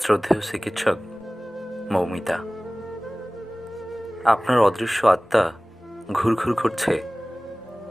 শ্রদ্ধেয় চিকিৎসক মৌমিতা। আপনার অদৃশ্য আত্মা ঘুরঘুর করছে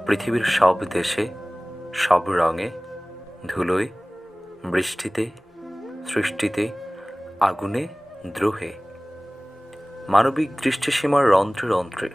পৃথিবীর সব দেশে, সব রঙে, ধুলোয়, বৃষ্টিতে, সৃষ্টিতে, আগুনে, দ্রোহে। মানবিক দৃষ্টিসীমার রন্ধ্রে রন্ধ্রে,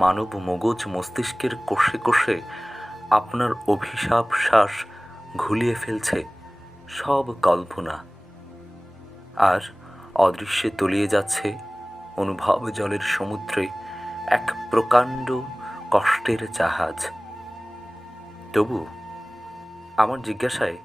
মানব মগজ মস্তিষ্কের কোষে কোষে আপনার অভিশাপ শ্বাস ঘুলিয়ে ফেলছে সব কল্পনা। আর অদৃশ্যে তলিয়ে যাচ্ছে অনুভব জলের সমুদ্রে এক প্রকাণ্ড কষ্টের জাহাজ। তবু আমার জিজ্ঞাসায়,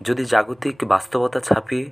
যদি জাগতিক বাস্তবতা ছাপিয়ে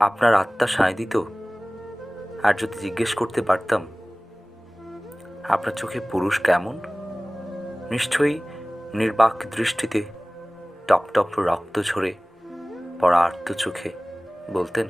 আপনার আত্মা সায় দিত, আর যদি জিজ্ঞেস করতে পারতাম, আপনার চোখে পুরুষ কেমন? নিশ্চয়ই নির্বাক দৃষ্টিতে টপ টপ রক্ত ঝরে পড়া আর্ত চোখে বলতেন,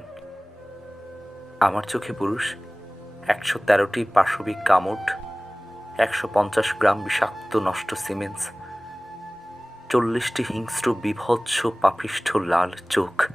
আমার চোখে পুরুষ, একশো তেরোটি পাশবিক কামড় একশো পঞ্চাশ গ্রাম বিষাক্ত নষ্ট সিমেন্টস চল্লিশটি হিংস্র বিভৎস পাপিষ্ঠ লাল চোখ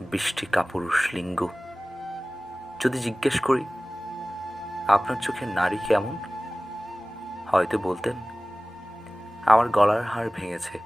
বৃষ্টি কাপুরুষ লিঙ্গ। যদি জিজ্ঞেস করি, আপনার চোখে নারী কেমন? হয়তো বলতেন, আমার গলার হাড় ভেঙেছে,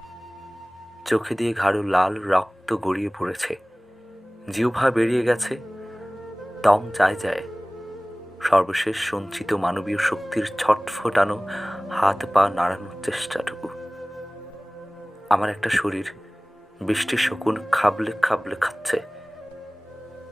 চোখে দিয়ে ঘাড়ো লাল রক্ত গড়িয়ে পড়েছে। জিহ্বা বেরিয়ে গেছে। দম যায় যায় সর্বশেষ সঞ্চিত মানবীয় শক্তির ছটফটানো হাত পা নাড়ানোর চেষ্টাটুকু। আমার একটা শরীর বৃষ্টি শকুন খাবলে খাবলে খাচ্ছে।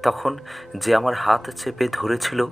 তখন যে আমার হাত চেপে ধরেছিল,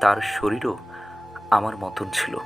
তার শরীরও আমার মতন ছিল।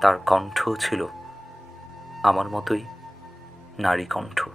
তার কণ্ঠ ছিল আমার মতোই নারী কণ্ঠ।